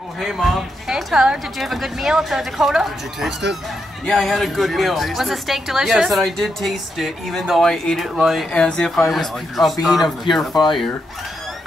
Oh, hey, Mom. Hey Tyler, did you have a good meal at the Dakota? Did you taste it? Yeah, I had a good meal. Was the steak delicious? Yes, and I did taste it, even though I ate it like as if I was a being of pure fire.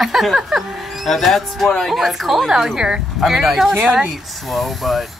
now that's what I Ooh, naturally it's cold out do. here. I Here mean, I go, can Ty. eat slow, but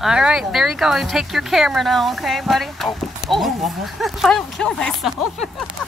All right, there you go. You take your camera now, okay, buddy? Oh. Oh, if I don't kill myself.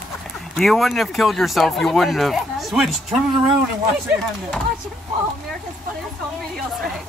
you wouldn't have killed yourself. You wouldn't have. Switch, turn it around and watch it on. Watch your fall. America's funniest home videos, right?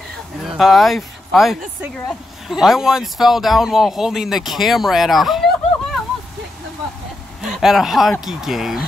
Uh, I I The cigarette. I once fell down while holding the camera at a No, I almost kicked the bucket. at a hockey game.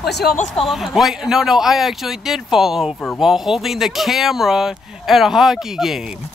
What, you almost fell over the Wait, no, no, I actually did fall over while holding the camera at a hockey game.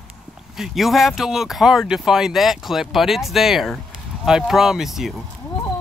You have to look hard to find that clip, but it's there. I promise you.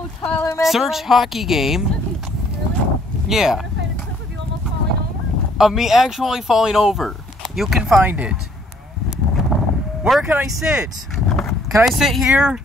Tyler. Search hockey game. Really? Yeah, Wanna find a clip of you almost falling over? of me actually falling over. You can find it. Where can I sit? Can I sit here?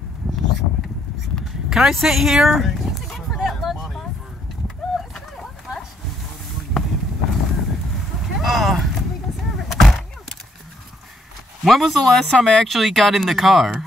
Can I sit here? Thanks again for that lunch box. No, it's not. It wasn't much. Okay. Uh, We deserve it. Thank you. when was the last time I actually got in the car.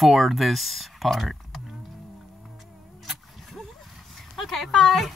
For this part? Okay, bye.